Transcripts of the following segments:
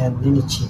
kendin için.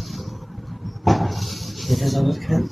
Nefes alırken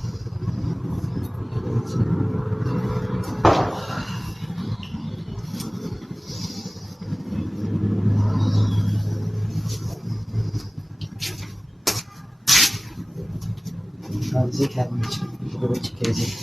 Sadece kendin için. Böyle çekilecek.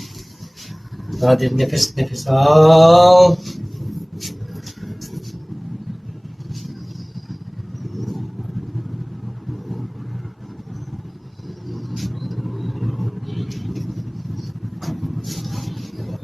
Daha derin nefes nefes al.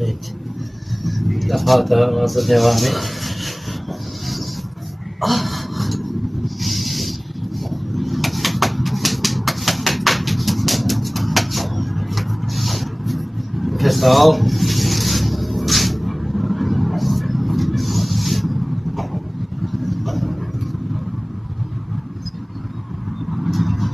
Evet. Daha da fazla devam et. Nefes al.